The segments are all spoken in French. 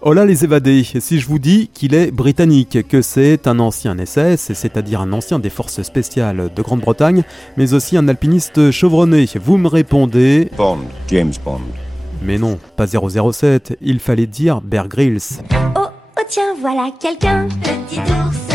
Oh là les évadés, si je vous dis qu'il est britannique, que c'est un ancien SS, c'est-à-dire un ancien des forces spéciales de Grande-Bretagne, mais aussi un alpiniste chevronné, vous me répondez... Bond, James Bond. Mais non, pas 007, il fallait dire Bear Grylls. Oh, oh tiens, voilà quelqu'un. Petit ours.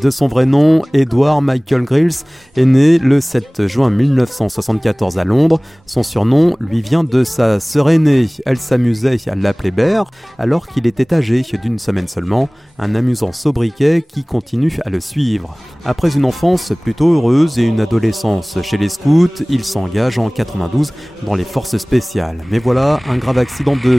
De son vrai nom, Edward Michael Grills est né le 7 juin 1974 à Londres. Son surnom lui vient de sa sœur aînée. Elle s'amusait à l'appeler Bear alors qu'il était âgé d'une semaine seulement, un amusant sobriquet qui continue à le suivre. Après une enfance plutôt heureuse et une adolescence chez les scouts, il s'engage en 92 dans les forces spéciales. Mais voilà, un grave accident de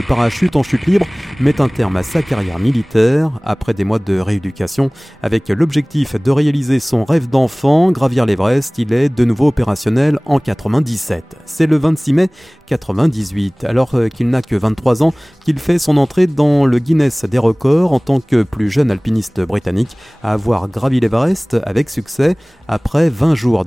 parachute en chute libre met un terme à sa carrière militaire après des mois de rééducation avec l'objectif de réaliser son rêve d'enfant, gravir l'Everest, il est de nouveau opérationnel en 97. C'est le 26 mai 98, alors euh, qu'il n'a que 23 ans, qu'il fait son entrée dans le Guinness des records en tant que plus jeune alpiniste britannique à avoir gravi l'Everest avec succès après 20 jours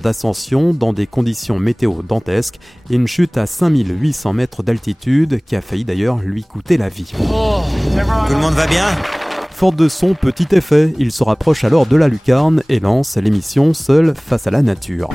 d'ascension dans des conditions météo dantesques et une chute à 5800 mètres d'altitude qui a failli d'ailleurs lui coûter la vie. Tout le monde va bien? Fort de son petit effet, il se rapproche alors de la lucarne et lance l'émission Seul face à la nature.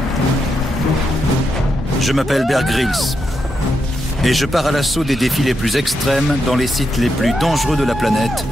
Je m'appelle Bear et je pars à l'assaut des défis les plus extrêmes dans les sites les plus dangereux de la planète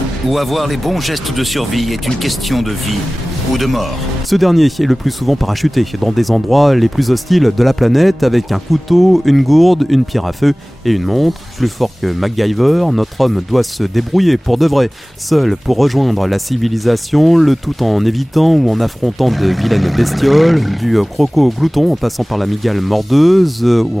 où avoir les bons gestes de survie est une question de vie ou de mort. Ce dernier est le plus souvent parachuté dans des endroits les plus hostiles de la planète avec un couteau, une gourde, une pierre à feu et une montre. Plus fort que MacGyver, notre homme doit se débrouiller pour de vrai, seul pour rejoindre la civilisation, le tout en évitant ou en affrontant de vilaines bestioles, du croco glouton en passant par la migale mordeuse ou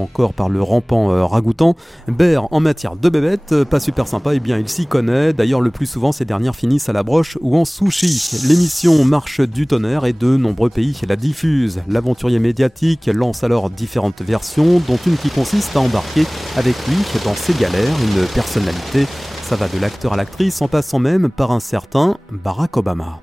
encore par le rampant euh, ragoûtant. Bear en matière de bébête, pas super sympa, et eh bien il s'y connaît. D'ailleurs le plus souvent ces dernières finissent à la broche ou en sushi. L'émission marche du tonnerre et de nombreux pays la diffusent. L'aventurier médiatique lance alors différentes versions, dont une qui consiste à embarquer avec lui dans ses galères une personnalité. Ça va de l'acteur à l'actrice en passant même par un certain Barack Obama.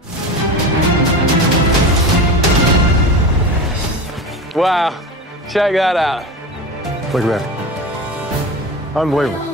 Wow, check that out. Look at that. Unbelievable.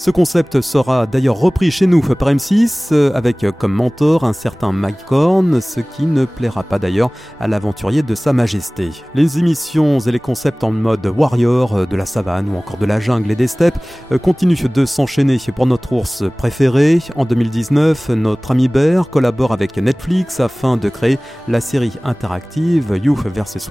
Ce concept sera d'ailleurs repris chez nous par M6 euh, avec comme mentor un certain Mike Horn, ce qui ne plaira pas d'ailleurs à l'aventurier de Sa Majesté. Les émissions et les concepts en mode warrior euh, de la savane ou encore de la jungle et des steppes euh, continuent de s'enchaîner pour notre ours préféré. En 2019, notre ami Bear collabore avec Netflix afin de créer la série interactive Youth vs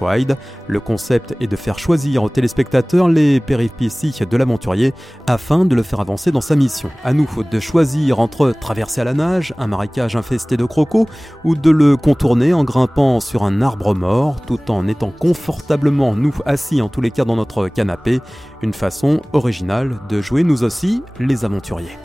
Wild. Le concept est de faire choisir aux téléspectateurs les péripéties de l'aventurier afin de le faire avancer dans sa mission. À nous de choisir entre traverser à la nage un marécage infesté de crocos ou de le contourner en grimpant sur un arbre mort tout en étant confortablement nous assis en tous les cas dans notre canapé. Une façon originale de jouer nous aussi les aventuriers.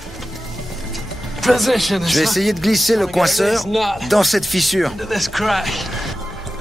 Je vais essayer de glisser le coinceur dans cette fissure.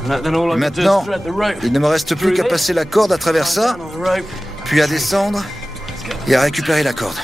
Maintenant, il ne me reste plus qu'à passer la corde à travers ça, puis à descendre et à récupérer la corde.